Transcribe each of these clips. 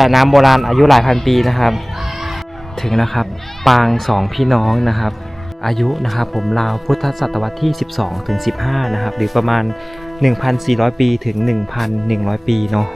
สระน้ำโบราณอายุหลายพันปีนะครับ ถึงแล้วครับ ปางสองพี่น้องนะครับ อายุนะครับผมราวพุทธศตวรรษที่ 12ถึง15 นะครับ หรือประมาณ 1,400 ปีถึง 1,100 ปีเนาะ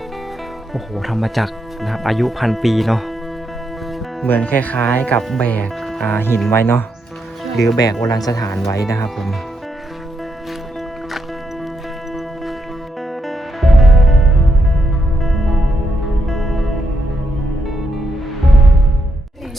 โอ้โหทำมาจากนะครับอายุพันปีเนาะเหมือนคล้ายๆกับแบกหินไว้เนาะหรือแบกโบราณสถานไว้นะครับผม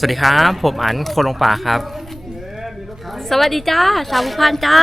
วัสดีครับ ผมอันคนลงป่าครับ สวัสดีจ้า สาวผู้พานจ้า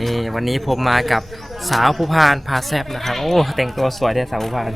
นี่วันนี้ผมมากับสาวผู้พานพาแซบนะครับ โอ้แต่งตัวสวยเนี่ยสาวผู้พาน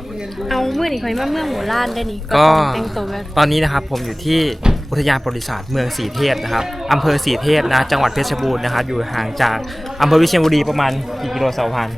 เอาเมื่อนี่คอยมาเมืองหัวล้านได้นี่ก็ต้องแต่งตัวแบบตอนนี้นะครับผมอยู่ที่อุทยานประวัติศาสตร์เมืองสีเทพนะครับอำเภอสีเทพนะ จังหวัดเพชรบูรณ์นะครับ อยู่ห่างจากอำเภอวิเชียรบุรีประมาณกี่กิโลสาวผู้พาน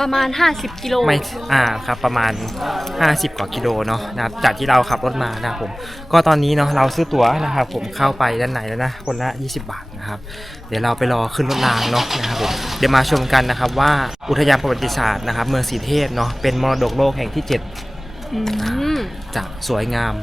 ประมาณ 50 กิโลไม่อ่าครับประมาณ 50 กว่ากิโลเนาะนะครับจากที่เราขับรถมานะครับผมก็ตอนนี้เนาะเราซื้อตั๋วนะครับผมเข้าไปด้านในแล้วนะคนละ20 บาทนะครับ เดี๋ยวเราไปรอขึ้นรถรางเนาะนะครับผมเดี๋ยวมาชมกันนะครับว่าอุทยานประวัติศาสตร์นะครับ เมืองสีเทพเนาะเป็นมรดกโลกแห่งที่7อืมจะสวยงาม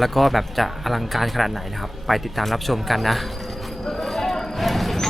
แล้วก็แบบจะอลังการขนาดไหนนะครับ ไปติดตามรับชมกันนะ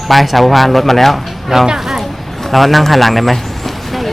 ไปสาวพานรถมาแล้ว เราจ้าไอ้เรานั่งหันหลังได้ไหม ได้เล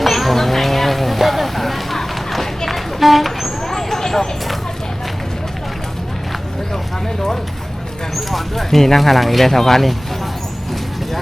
ย นี่นั่งหันหลังอีกเลยสาวพานนี่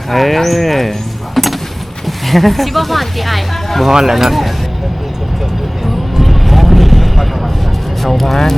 เออชิบะฮอนจีไอบุฮอนแล้วเนาะสาวพาน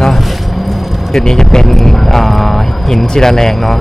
เนาะจุดนี้จะเป็นเอ่อหินศิลาแรงเนาะ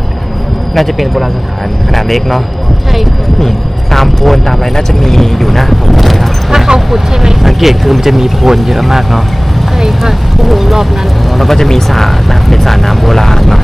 น่าจะเป็นโบราณสถานขนาดเล็กเนาะใช่ค่ะนี่ตามโพนตามอะไรน่าจะมีอยู่นะผมนะครับถ้าเขาขุดใช่ไหมสังเกตคือมันจะมีโพนเยอะมากเนาะ ใช่ค่ะ โอ้โห รอบนั้น แล้วก็จะมีสระนะเป็นสระน้ำโบราณเนาะ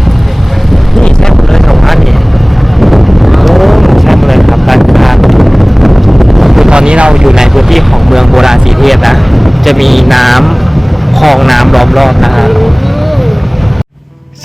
นี่แช่หมดเลยสองพันนี่โอ้แช่หมดเลยครับการทานคือตอนนี้เราอยู่ในพื้นที่ของเมืองโบราณสีเทพนะ จะมี น้ำคลองน้ำล้อมรอบนะครับ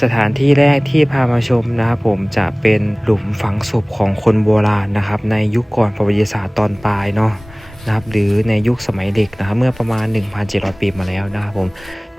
สถานที่แรกที่พามาชมนะครับผมจะเป็นหลุมฝังศพของคนโบราณนะครับ ในยุคก่อนประวัติศาสตร์ตอนปลายเนาะนะครับหรือในยุคสมัยเด็กนะครับเมื่อประมาณ 1,700 ปีมาแล้วนะครับผม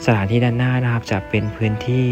สถานที่ด้านหน้านะครับจะเป็นพื้นที่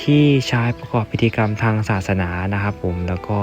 ที่ใช้ประกอบพิธีกรรมทางศาสนานะครับผมแล้วก็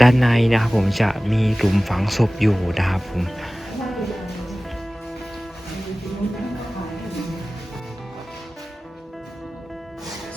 ด้านในนะครับผมจะมีหลุมฝังศพอยู่นะครับผม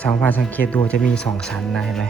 สองพันสังเกตดูจะมีสองชั้นนะเห็นไหม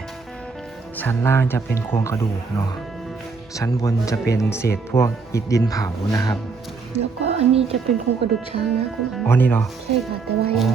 ชั้นล่างจะเป็นโครงกระดูกเนาะชั้นบนจะเป็นเศษพวกอิฐดินเผานะครับ แล้วก็อันนี้จะเป็นโครงกระดูกช้างนะคุณอ๋อนี่เหรอใช่ค่ะแต่ว่าอ๋อ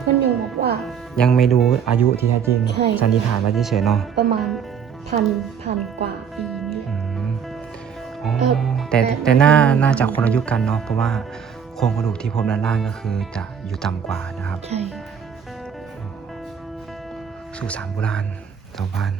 เพื่อนยังบอกว่า ยังไม่รู้อายุที่แท้จริงใช่สันนิษฐานไว้เฉยๆเนาะประมาณพันพันกว่าปีนี่แหละอืมอ๋อเออแต่แต่แต่น่าน่าจะคนละยุคกันเนาะเพราะว่าโครงกระดูกที่พบด้านล่างก็คือจะอยู่ต่ำกว่านะครับ ใช่ สุสานโบราณสองพัน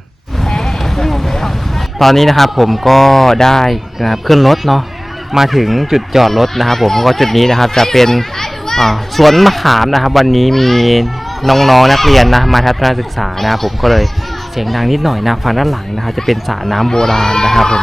ตอนนี้นะครับผมก็ได้นะครับขึ้นรถเนาะมาถึงจุดจอดรถนะครับ ผมก็จุดนี้นะครับจะเป็นสวนมะขามนะครับ วันนี้มีน้องๆนักเรียนนะมาทัศนศึกษานะครับผมก็เลยเสียงดังนิดหน่อยนะฝั่งด้านหลังนะครับจะเป็นสระน้ำโบราณนะครับผม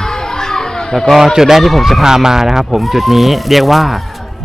แล้วก็จุดแรกที่ผมจะพามานะครับ ผมจุดนี้เรียกว่า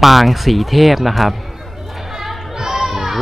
ปางสีเทพนะครับโอ้โห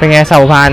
เป็นไงเสาพาน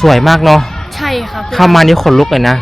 สวยมากเนาะใช่ค่ะเข้ามานี่ขนลุกเลยนะ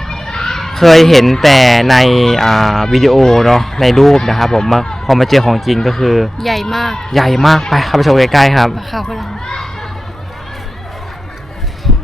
เคยเห็นแต่ในอ่าวิดีโอเนาะในรูปนะครับผมมาพอมาเจอของจริงก็คือ ใหญ่มากใหญ่มากไปเข้าไปชมใกล้ๆครับค่ะคุณลัง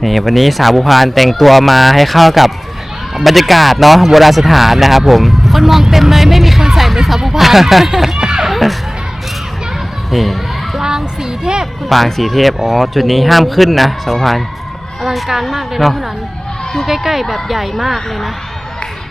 นี่วันนี้สาวบุพานแต่งตัวมาให้เข้ากับบรรยากาศเนาะโบราณสถานนะครับผม คนมองเต็มเลยไม่มีคนใส่เป็นสาวผู้พานนี่ ปางสีเทพคุณ ปางสีเทพ อ๋อ จุดนี้ห้ามขึ้นนะสาวบุพาน อลังการมากเลยเนนะอะคุณนันดูใกล้ๆแบบใหญ่มากเลยนะ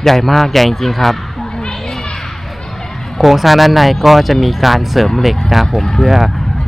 ใหญ่มากใหญ่จริงๆครับ อื้อหือโครงสร้างด้านในก็จะมีการเสริมเหล็กนะครับผมเพื่อ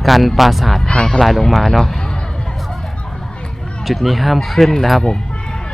กันปราสาทพังทลายลงมาเนาะจุดนี้ห้ามขึ้นนะครับผม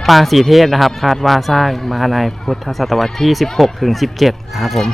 ปางสีเทพนะครับ คาดว่าสร้างมาในพุทธศตวรรษที่ 16ถึง17 นะครับผม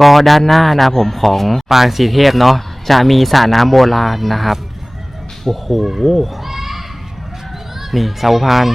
ก็ด้านหน้านะครับผมของปางสีเทพเนาะจะมีสระน้ำโบราณนะครับ โอ้โห นี่เสาพาน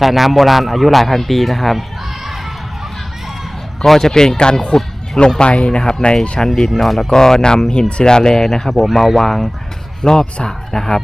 สระน้ำโบราณอายุหลายพันปีนะครับ ก็จะเป็นการขุดลงไปนะครับในชั้นดินเนาะแล้วก็นำหินศิลาแรงนะครับผมมาวางรอบสระนะครับ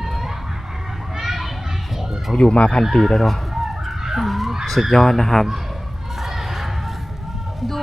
โอ้โหอยู่มาพันปีแล้วเนาะสุดยอดนะครับ ดู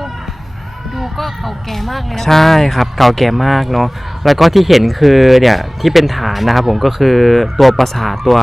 ดูก็เก่าแก่มากเลยนะใช่ครับเก่าแก่มากเนาะแล้วก็ที่เห็นคือเนี่ยที่เป็นฐานนะครับผมก็คือตัวปราสาทตัว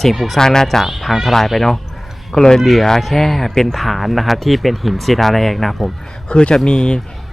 สิ่งปลูกสร้างน่าจะพังทลายไปเนาะก็เลยเหลือแค่เป็นฐานนะครับที่เป็นหินศิลาแรงนะผมคือจะมี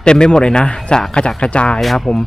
เต็มไปหมดเลยนะจะกระจัดกระจายนะครับผม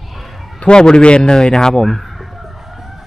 ทั่วบริเวณเลยนะครับผม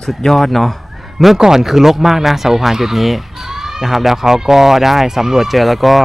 สุดยอดเนาะเมื่อก่อนคือรกมากนะเสาพานจุดนี้นะครับ แล้วเขาก็ได้สำรวจเจอแล้วก็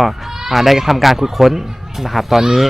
ได้ทำการขุดค้นนะครับ ตอนนี้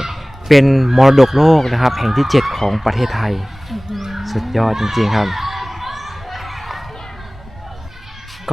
เป็นมรดกโลกนะครับ แห่งที่ 7 ของประเทศไทยอื้อหือสุดยอดจริงๆครับ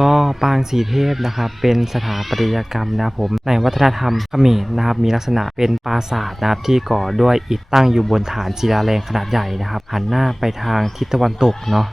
ก็ปางสีเทพนะครับ เป็นสถาปัตยกรรมนะครับผมในวัฒนธรรมเขมรนะครับ มีลักษณะเป็นปราสาทนะครับที่ก่อด้วยอิฐตั้งอยู่บนฐานศิลาแรงขนาดใหญ่นะครับ หันหน้าไปทางทิศตะวันตกเนาะ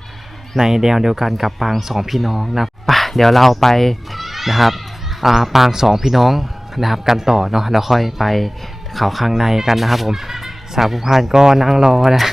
ในแนวเดียวกันกับปางสองพี่น้องนะครับไปเดี๋ยวเราไปนะครับอ่าปางสองพี่น้องนะครับกันต่อเนาะแล้วค่อยไป เขาข้างในกันนะครับผมสาวผู้พานก็นั่งรอนะ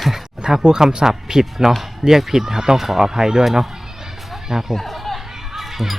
ถ้าพูดคำศัพท์ผิดเนาะเรียกผิดนะครับต้องขออภัยด้วยเนาะนะครับผมอืม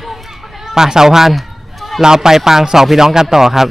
ไป่าสาวพานเราไปปางสองพี่น้องกันต่อครับ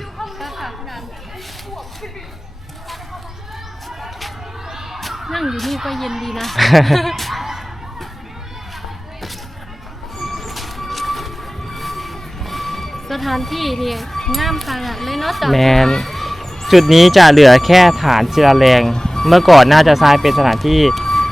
นั่งอยู่นี่ก็เย็นดีนะสถานที่นี่งามขนาดเลยเนาะแต่แมน จุดนี้จะเหลือแค่ฐานศิลาแรง เมื่อก่อนน่าจะทรายเป็นสถานที่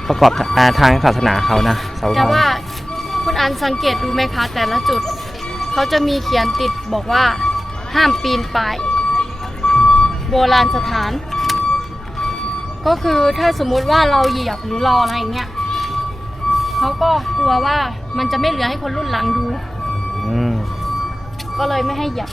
ประกอบอ่าทางศาสนาเขานะสาวแต่พานว่าคุณอันสังเกตดูไหมคะแต่ละจุด เขาจะมีเขียนติดบอกว่าห้ามปีนป่าย โบราณสถาน ก็คือถ้าสมมุติว่าเราเหยียบหรือรออะไรอย่างเงี้ยเขาก็กลัวว่ามันจะไม่เหลือให้คนรุ่นหลังดู อืมก็เลยไม่ให้เหยียบ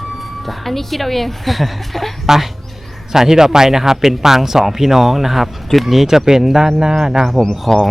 จ้ะอันนี้คิดเอาเอง ไป สถานที่ต่อไปนะครับเป็นปางสองพี่น้องนะครับ จุดนี้จะเป็นด้านหน้านะครับผมของ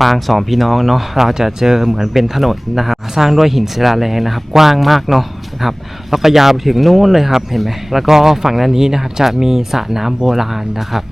ปางสองพี่น้องเนาะเราจะเจอเหมือนเป็นถนนนะครับสร้างด้วยหินศิลาแรงนะครับ กว้างมากเนาะนะครับแล้วก็ยาวไปถึงนู่นเลยครับเห็นไหมแล้วก็ฝั่งด้านนี้นะครับจะมีสระน้ำโบราณนะครับ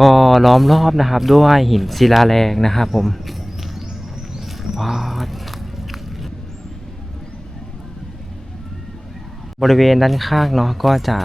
ก็ล้อมรอบนะครับด้วยหินศิลาแรงนะครับผมว้าว บริเวณด้านข้างเนาะก็จะ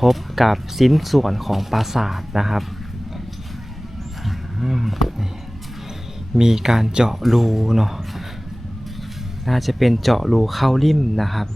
พบกับชิ้นส่วนของปราสาทนะครับ มีการเจาะรูเนาะน่าจะเป็นเจาะรูเข้าริมนะครับ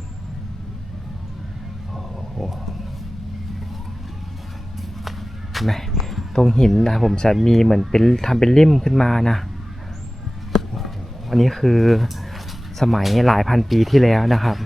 เห็นไหมตรงหินนะผมจะมีเหมือนเป็นทำเป็นริมขึ้นมานะ อันนี้คือสมัยหลายพันปีที่แล้วนะครับ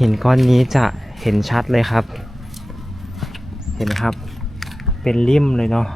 หินก้อนนี้จะเห็นชัดเลยครับ เห็นครับ เป็นริมเลยเนาะ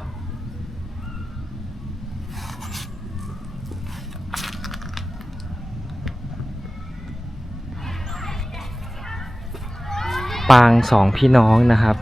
ปางสองพี่น้องนะครับ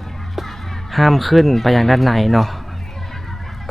ห้ามขึ้นไปยังด้านในเนาะ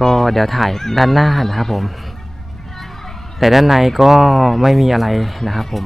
ก็เดี๋ยวถ่ายด้านหน้านะครับผม แต่ด้านในก็ไม่มีอะไรนะครับผม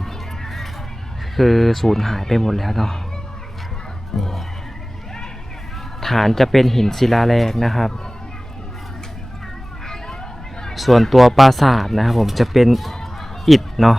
คือสูญหายไปหมดแล้วเนาะนี่ฐานจะเป็นหินศิลาแรงนะครับ ส่วนตัวปราสาทนะครับผมจะเป็นอิฐเนาะ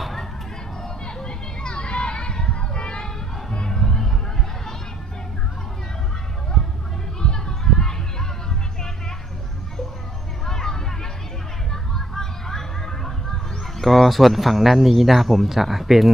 ก็ส่วนฝั่งด้านนี้นะผมจะเป็น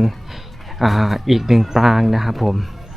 อ่าอีกหนึ่งปรางนะครับผม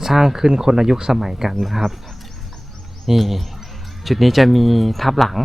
สร้างขึ้นคนละยุคสมัยกันนะครับ นี่จุดนี้จะมีทับหลัง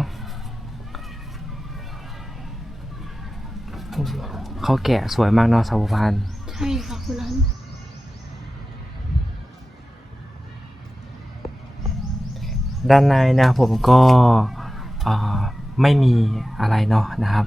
เขาแกะสวยมากเนาะสาวพันใช่ค่ะคุณอันด้านในนะครับผมก็อ่าไม่มีอะไรเนาะนะครับ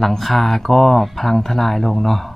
หลังคาก็พลังทลายลงเนาะไป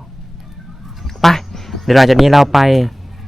เดี๋ยวหลังจากนี้เราไป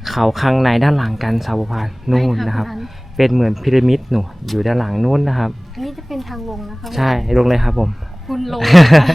เขาข้างในด้านหลังกันสาวพานนู่นนะครับใช่เป็นเหมือนพีระมิดหนูอยู่ด้านหลังนู่นนะครับ อันนี้จะเป็นทางลงนะคะใช่ลงเลยครับผม คุณลงนะคะ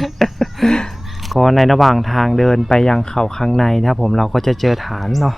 ก็ในระหว่างทางเดินไปยังเขาข้างในนะครับผมเราก็จะเจอฐานเนาะ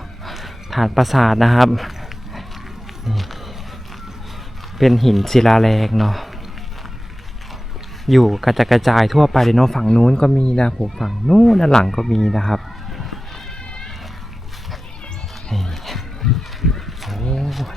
ฐานปราสาทนะครับนี่เป็นหินศิลาแรงเนาะอยู่กระจัดกระจายทั่วไปเลยเนาะฝั่งนู้นก็มีนะผมฝั่งนู้นด้านหลังก็มีนะครับ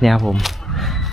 เนี่ยผม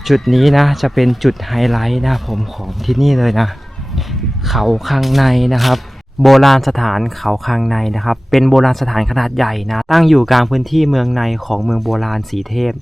จุดนี้นะจะเป็นจุดไฮไลท์นะผมของที่นี่เลยนะ เขาข้างในนะครับ โบราณสถานเขาข้างในนะครับ เป็นโบราณสถานขนาดใหญ่นะ ตั้งอยู่กลางพื้นที่เมืองในของเมืองโบราณสีเทพ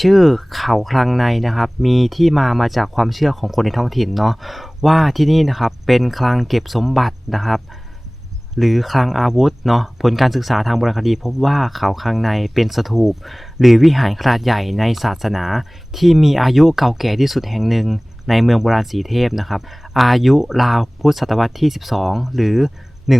ชื่อเขาคลังในนะครับ มีที่มามาจากความเชื่อของคนในท้องถิ่นเนาะว่าที่นี่นะครับเป็นคลังเก็บสมบัตินะครับ หรือคลังอาวุธเนาะผลการศึกษาทางโบราณคดีพบว่าเขาคลังในเป็นสถูป หรือวิหารขนาดใหญ่ในศาสนา ที่มีอายุเก่าแก่ที่สุดแห่งหนึ่งในเมืองโบราณสีเทพนะครับ อายุราวพุทธศตวรรษที่ 12 หรือ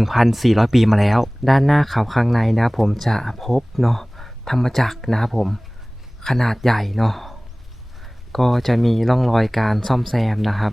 1,400 ปีมาแล้ว ด้านหน้าเขาข้างในนะผมจะพบเนาะธรรมจักรนะครับผมขนาดใหญ่เนาะก็จะมีร่องรอยการซ่อมแซมนะครับ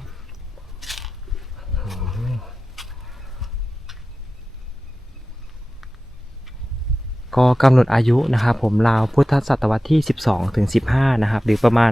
ก็กำหนดอายุนะครับผมราวพุทธศตวรรษที่ 12 ถึง 15 นะครับ หรือประมาณ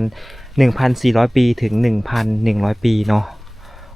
1,400 ปีถึง 1,100 ปีเนาะ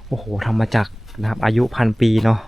โอ้โหธรรมจักนะครับอายุพันปีเนาะ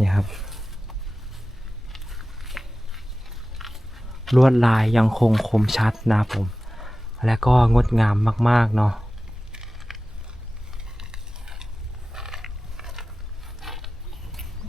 นี่ครับลวดลายยังคงคมชัดนะผม และก็งดงามมาก ๆ เนาะ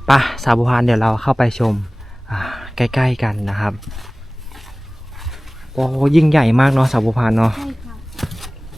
ปะสาวบุพานเดี๋ยวเราเข้าไปชมอ่าใกล้ๆกันนะครับโอ้ยิ่งใหญ่มากเนาะสาวบุพานเนาะใช่ค่ะ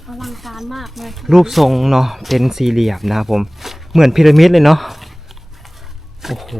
อลังการมากเลยรูปทรงเนาะเป็นสี่เหลี่ยมนะครับผมเหมือนพีระมิดเลยเนาะโอ้โห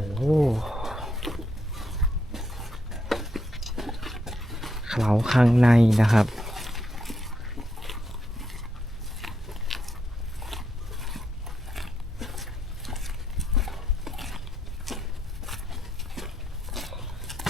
เขาข้างในนะครับ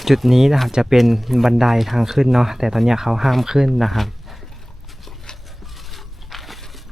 จุดนี้นะครับจะเป็นบันไดทางขึ้นเนาะแต่ตอนเนี้ยเขาห้ามขึ้นนะครับ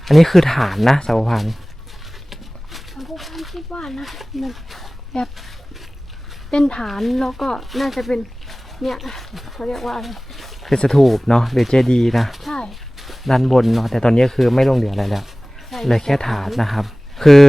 อันนี้คือฐานนะเสาพันทางผู้พันคิดว่านะมันแบบเป็นฐานแล้วก็น่าจะเป็นเนี่ยเขาเรียกว่าอะไรเป็นสถูปเนาะหรือเจดีย์นะใช่ด้านบนเนาะแต่ตอนนี้คือไม่ลงเหลืออะไรแล้วใช่เหลยแค่ฐานนะครับ คือ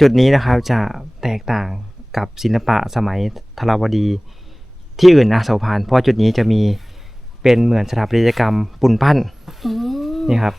จุดนี้นะครับจะแตกต่างกับศิลปะสมัยธรวดี ที่อื่นนะเสาพานเพราะจุดนี้จะมีเป็นเหมือนสถาปัตยกรรมปูนปั้นอืมนี่ครับ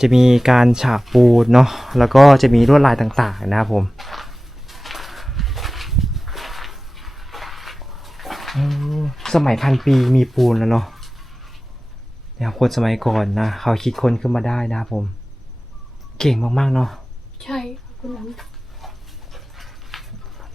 จะมีการฉาบปูนเนาะแล้วก็จะมีลวดลายต่างๆนะครับผมอืมสมัยพันปีมีปูนแล้วเนาะเนี่ยครับคนสมัยก่อนนะเขาคิดค้นขึ้นมาได้นะครับผม เก่งมากๆเนาะใช่คุณนั้น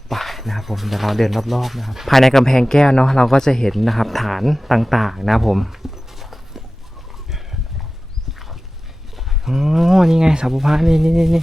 ไปนะครับผมเดี๋ยวเราเดินรอบๆนะครับ ภายในกำแพงแก้วเนาะเราก็จะเห็นนะครับฐานต่างๆนะครับผมอ๋อนี่ไงสาบุพานี่นี่นี่นี่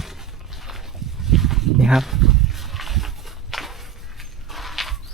นี่ครับ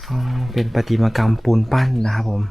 อ๋อเป็นประติมากรรมปูนปั้นนะครับผม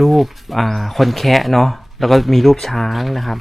รูปอ่าคนแคะเนาะแล้วก็มีรูปช้างนะครับ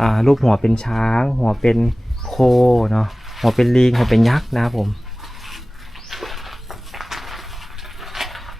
อ่ารูปหัวเป็นช้าง หัวเป็น โคเนาะหัวเป็นลิงหัวเป็นยักษ์นะครับผม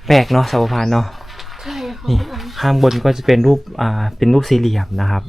แปลกเนาะสาวพานเนาะใช่ค่ะนี่คุณอันข้างบนก็จะเป็นรูปอ่าเป็นรูปสี่เหลี่ยมนะครับ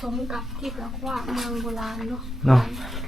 สมกับที่แบบว่าเมืองโบราณเนาะเนาะ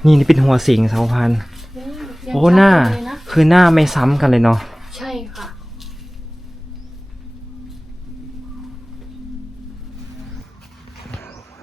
นี่นี่เป็นหัวสิงสาวพานอืมยังโอ้หน้าชัดเลยนะคือหน้าไม่ซ้ำกันเลยเนาะใช่ค่ะ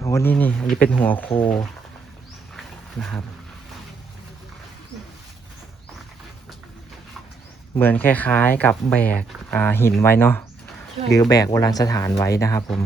โอ้ นี่นี่อันนี้เป็นหัวโคนะครับ เหมือนคล้ายๆกับแบกอ่าหินไว้เนาะใช่หรือแบกโบราณสถานไว้นะครับผม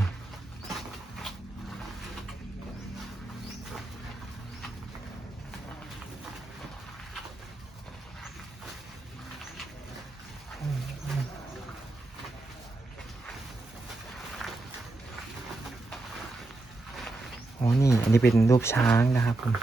อ๋อนี่ อันนี้เป็นรูปช้างนะครับผม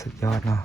สุดยอดเนาะ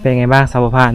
เป็นไงบ้างสาวพาน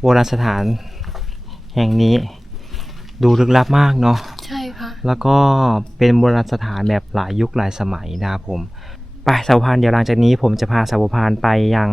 โบราณสถาน แห่งนี้ ดูลึกลับมากเนาะใช่ค่ะ แล้วก็เป็นโบราณสถานแบบหลายยุคหลายสมัยนะครับผม ไปสาวพานเดี๋ยวหลังจากนี้ผมจะพาสาวพานไปยัง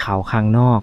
เขาข้างนอก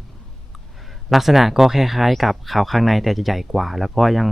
ลักษณะก็คล้ายๆกับเขาข้างในแต่จะใหญ่กว่า แล้วก็ยัง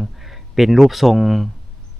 เป็นรูปทรง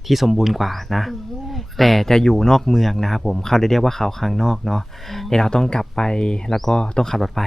ที่สมบูรณ์กว่านะโอ้โหค่ะแต่จะอยู่นอกเมืองนะครับผมเขาเลยเรียกว่าเขาข้างนอกเนาะเดี๋ยวเราต้องกลับไปแล้วก็ต้องขับรถไป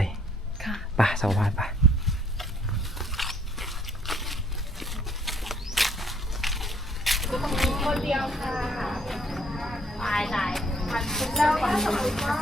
ค่ะไปสาวพานไป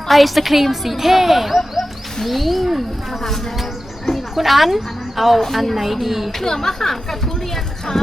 ไอศครีมสีเทพนี่คุณอัน เอาอันไหนดี เหลือมะขามกับทุเรียนค่ะ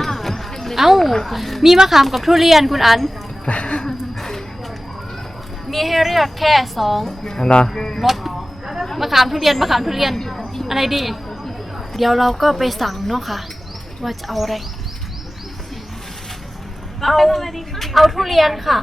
เอ้า มีมะขามกับทุเรียนคุณอัน มีให้เลือกแค่สองอันเนาะรสมะขามทุเรียนมะขามทุเรียน อะไรดี เดี๋ยวเราก็ไปสั่งเนาะค่ะ ว่าจะเอาอะไร เอาเอาทุเรียนค่ะ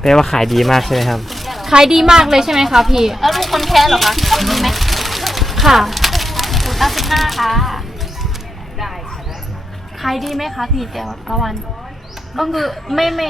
แปลว่าขายดีมากใช่ไหมครับ ขายดีมากเลยใช่ไหมคะพี่ แล้วลูกคนแพ้เหรอคะมีไหมค่ะเก้าสิบห้าค่ะขายดีไหมคะพี่แต่ละวัน ก็คือไม่ไม่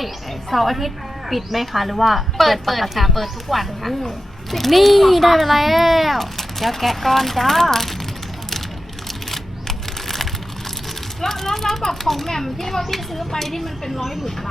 เสาร์อาทิตย์ปิดไหมคะหรือว่าเปิดเปิดปกติค่ะ เปิดทุกวันค่ะ นี่ได้มาแล้วเดี๋ยวแกะก่อนจ้าแล้วแล้วแล้วแบบของแหม่มที่ว่าที่ซื้อไปที่มันเป็นร้อยหลุดไป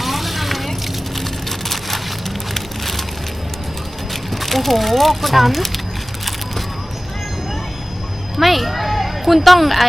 อ๋อ มันอันเล็กโอ้โหคุณอัน ไม่คุณต้องไอ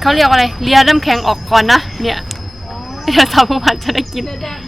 เขาเรียกว่าอะไรเลียน้ำแข็งออกก่อนนะเนี่ยเดี๋ยวสาวผู้พันจะได้กิน เดี๋ยวแดง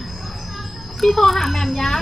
พี่โทรหาแหม่มยัง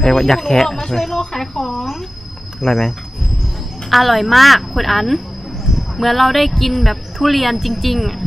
เรียกว่ายักษ์แคะหนูออกมาช่วยโลกขายของอะไรไหมอร่อยมากคุณอัน เหมือนเราได้กินแบบทุเรียนจริงๆอะ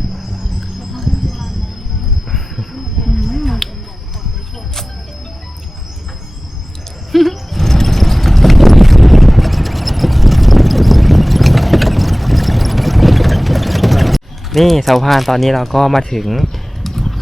นี่สาวพานตอนนี้เราก็มาถึง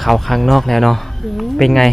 เขาข้างนอกแล้วเนาะเป็นไง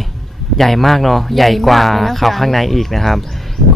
ใหญ่มากเนาะใหใหญ่ญ่กว่าากเลยนะเขาข้างในอีกนะครับ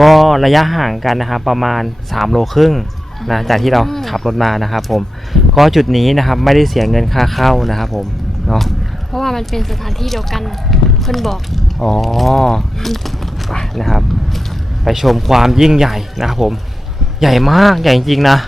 ก็ระยะห่างกันนะครับประมาณ 3 โลครึ่งนะจากที่เราขับรถมานะครับ ผมก็จุดนี้นะครับไม่ได้เสียเงินค่าเข้านะครับ ผมเนาะเพราะว่ามันเป็นสถานที่เดียวกันเพิ่นบอกอ๋อไปนะครับ ไปชมความยิ่งใหญ่นะครับผม ใหญ่มากใหญ่จริงๆนะ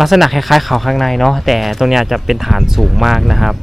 ลักษณะคล้ายๆเขาข้างในเนาะแต่ตรงเนี้ยจะเป็นฐานสูงมากนะครับ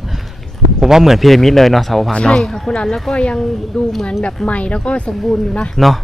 ผมว่าเหมือนพีระมิดเลยเนาะเสาพานใช่เนาะค่ะคุณอันแล้วก็ยังดูเหมือนแบบใหม่แล้วก็สมบูรณ์อยู่นะเนาะ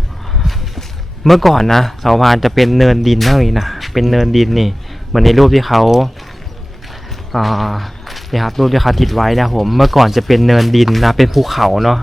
เมื่อก่อนนะเสาพานจะเป็นเนินดินเท่านี้นะเป็นเนินดินนี่เหมือนในรูปที่เขาอ่าเนี่ยครับรูปที่เขาติดไว้นะครับผมเมื่อก่อนจะเป็นเนินดินนะเป็นภูเขาเนาะ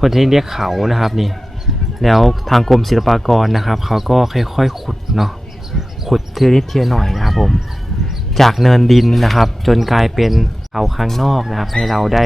คนที่เรียกเขานะครับนี่ แล้วทางกรมศิลปากรนะครับ เขาก็ค่อยๆขุดเนาะ ขุดทีละนิดทีละหน่อยนะครับผม จากเนินดินนะครับ จนกลายเป็นเขาข้างนอกนะครับ ให้เราได้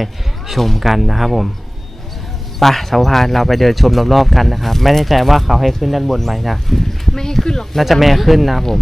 ชมกันนะครับผมไปะสาวพานเราไปเดินชมรอบๆกันนะครับ ไม่แน่ใจว่าเขาให้ขึ้นด้านบนไหมนะไม่ให้ขึ้นหรอกน่าจะแม่ขึ้นนะครับผม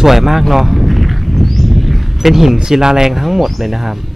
สวยมากเนาะเป็นหินศิลาแรงทั้งหมดเลยนะครับนะครับ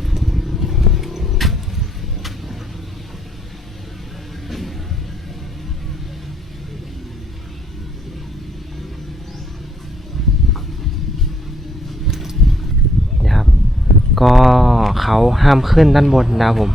เขาห้ามขึ้นด้านบนนะผม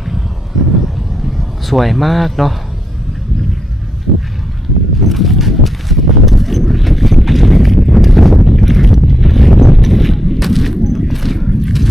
สวยมากเนาะ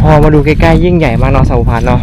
พอมาดูใกล้ๆยิ่งใหญ่มากเนาะเสาพานเนาะ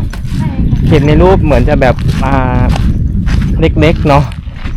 เห็นในรูปเหมือนจะแบบอ่าเล็กๆเนาะ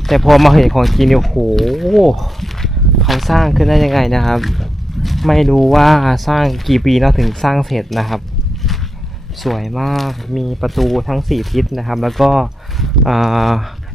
แต่พอมาเห็นของจริงเนี่ยโอ้โหเขาสร้างขึ้นได้ยังไงนะครับ ไม่รู้ว่าสร้างกี่ปีแล้วถึงสร้างเสร็จนะครับ สวยมาก มีประตูทั้งสี่ทิศนะครับ แล้วก็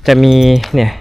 จะมีเนี่ย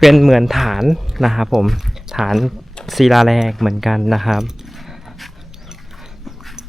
เป็นเหมือนฐานนะครับผม ฐานศิลาแรงเหมือนกันนะครับ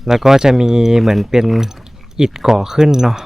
แล้วก็จะมีเหมือนเป็นอิฐก่อขึ้นเนาะ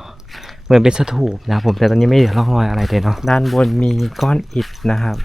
เหมือนเป็นสถูปนะครับผมแต่ตอนนี้ไม่เหลือร่องรอยอะไรเลยเนาะ ด้านบนมีก้อนอิฐนะครับ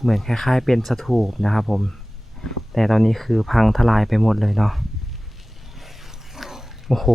เหมือนคล้ายๆเป็นสถูปนะครับผม แต่ตอนนี้คือพังทลายไปหมดเลยเนาะโอ้โห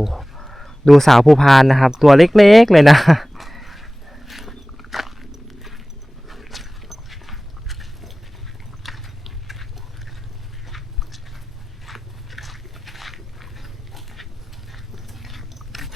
ดูสาวภูพานนะครับ ตัวเล็กๆเลยนะ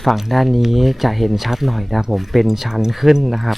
ฝั่งด้านนี้จะเห็นชัดหน่อยนะผมเป็นชั้นขึ้นนะครับ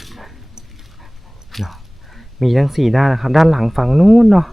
มีทั้งสี่ด้านนะครับ ด้านหลังฝั่งนู้นเนาะ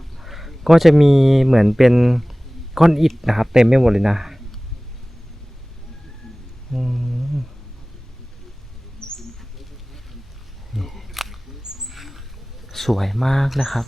ก็จะมีเหมือนเป็นก้อนอิฐนะครับ เต็มไม่หมดเลยนะสวยมากนะครับ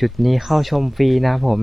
จุดนี้เข้าชมฟรีนะผม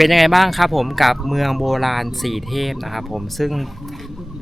เป็นยังไงบ้างครับผมกับเมืองโบราณสีเทพนะครับผมซึ่ง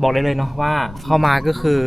บอกเลยเลยเนาะว่าเข้ามาก็คือ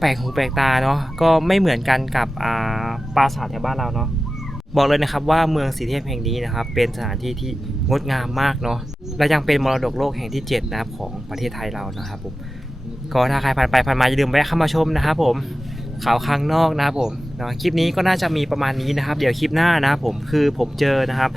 แปลกหูแปลกตาเนาะก็ไม่เหมือนกันกับอ่าปราสาทแถวบ้านเราเนาะบอกเลยนะครับว่าเมืองสีเทพแห่งนี้นะครับ เป็นสถานที่ที่งดงามมากเนาะและยังเป็นมรดกโลกแห่งที่ 7 นะครับของประเทศไทยเรานะครับผมก็ถ้าใครผ่านไปผ่านมาอย่าลืมแวะเข้ามาชมนะครับผมเขาข้างนอกนะครับผมเนาะคลิปนี้ก็น่าจะมีประมาณนี้นะครับ เดี๋ยวคลิปหน้านะครับผมคือผมเจอนะครับ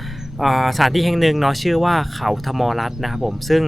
สถานที่แห่งหนึ่งเนาะชื่อว่าเขาธมรัตนะครับผมซึ่ง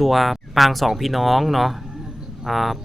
ตัวปางสองพี่น้องเนาะ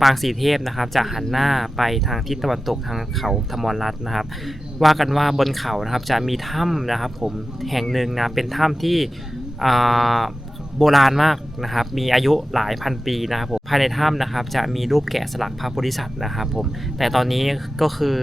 ปางสีเทพนะครับจะหันหน้าไปทางทิศตะวันตกทางเขาธมรัตนะครับ ว่ากันว่าบนเขานะครับจะมีถ้ำนะครับผมแห่งหนึ่งนะเป็นถ้ำที่ โบราณมากนะครับ มีอายุหลายพันปีนะครับผมภายในถ้ำนะครับ จะมีรูปแกะสลักพระโพธิสัตว์นะครับผมแต่ตอนนี้ก็คือ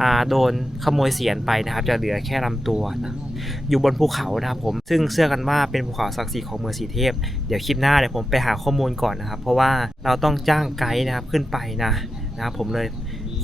อโดนขโมยเสียนไปนะครับ จะเหลือแค่ลำตัวนะอยู่บนภูเขานะครับผมซึ่งเชื่อกันว่าเป็นภูเขาศักดิ์สิทธิ์ของเมืองสีเทพ เดี๋ยวคลิปหน้าเดี๋ยวผมไปหาข้อมูลก่อนนะครับ เพราะว่าเราต้องจ้างไกด์นะครับขึ้นไปนะนะครับผมเลย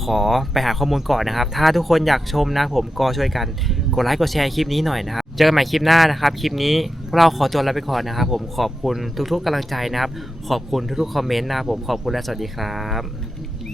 ขอไปหาข้อมูลก่อนนะครับ ถ้าทุกคนอยากชมนะผมก็ช่วยกันกดไลค์กดแชร์คลิปนี้หน่อยนะครับ เจอกันใหม่คลิปหน้านะครับ คลิปนี้พวกเราขอจบลาไปก่อนนะครับ ผมขอบคุณทุกๆกำลังใจนะครับ ขอบคุณทุกๆคอมเมนต์นะครับผมขอบคุณและสวัสดีครับ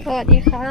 สวัสดีค่ะ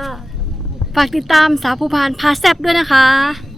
ฝากติดตามสาวภูพานพาแซบด้วยนะคะ